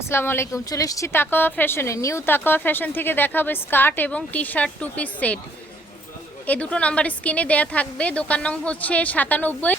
আসসালামু আলাইকুম। চলে এসেছি তাকাওয়া ফ্যাশনে। নিউ তাকাওয়া ফ্যাশন থেকে দেখাবো স্কার্ট এবং T shirt two piece set. এ দুটো নাম্বার স্ক্রিনে দেয়া থাকবে। দোকান নং হচ্ছে সাতানব্বই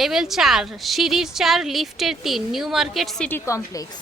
লেভেল চার, সিঁড়ির চার, লিফটের তিন, নিউ মার্কেট সিটি কমপ্লেক্স।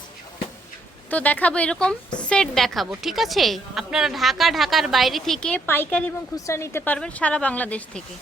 তো দেখাবো এরকম সেট দেখাবো, ঠিক আছে? আপনারা ঢাকা, ঢাকার বাইরে থেকে পাইকারি এবং খুচরা নিতে পারবেন সারা বাংলাদেশ থেকে।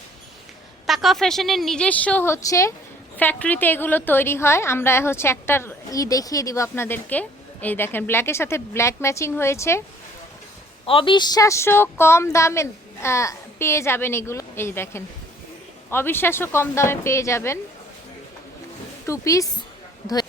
তাকা ফ্যাশনের নিজস্ব হচ্ছে ফ্যাক্টরিতে এগুলো তৈরি হয়। আমরা হচ্ছে একটার ই দেখিয়ে দিব আপনাদেরকে। এই দেখেন ব্ল্যাকের সাথে ব্ল্যাক ম্যাচিং হয়েছে। অবিশ্বাস্য কম দামে পেয়ে যাবেন এগুলো। এই দেখেন, অবিশ্বাস্য কম দামে পেয়ে যাবেন। টু পিস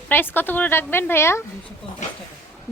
প্রাইস কত করে রাখবেন ভাইয়া?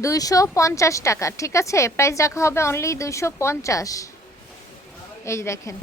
দুইশো পঞ্চাশ টাকা। ঠিক আছে? প্রাইস রাখা হবে অনলি দুইশো পঞ্চাশ। এই দেখেন।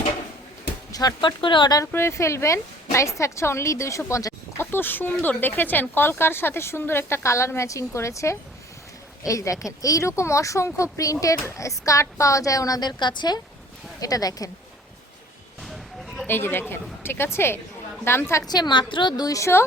ঝটপট করে অর্ডার করে ফেলবেন। প্রাইস থাকছে অনলি দুইশো পঞ্চাশ। কত সুন্দর, দেখেছেন? কলকার সাথে সুন্দর একটা কালার ম্যাচিং করেছে। এই দেখেন, এইরকম অসংখ্য প্রিন্টের স্কার্ট পাওয়া যায় ওনাদের কাছে। এটা দেখেন। এই যে দেখেন, ঠিক আছে? দাম থাকছে মাত্র দুইশো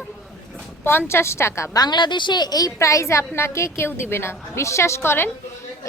পঞ্চাশ টাকা। বাংলাদেশে এই প্রাইস আপনাকে কেউ দিবে না। বিশ্বাস করেন,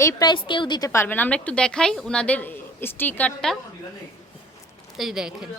এই প্রাইস কেউ দিতে পারবে না। আমরা একটু দেখাই ওনাদের স্টিকারটা এই দেখেন।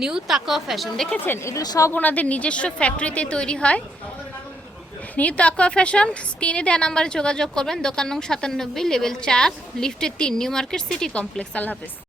নিউ তাকোয়া ফ্যাশন দেখেছেন? এগুলো সব ওনাদের নিজস্ব ফ্যাক্টরিতে তৈরি হয়। নিউ তাকোয়া ফ্যাশন স্ক্রিনে দেওয়া নাম্বারে যোগাযোগ করবেন। দোকান নং সাতানব্বই লেভেল চার লিফটের তিন নিউ মার্কেট সিটি কমপ্লেক্স আল্লাহ হাফেজ।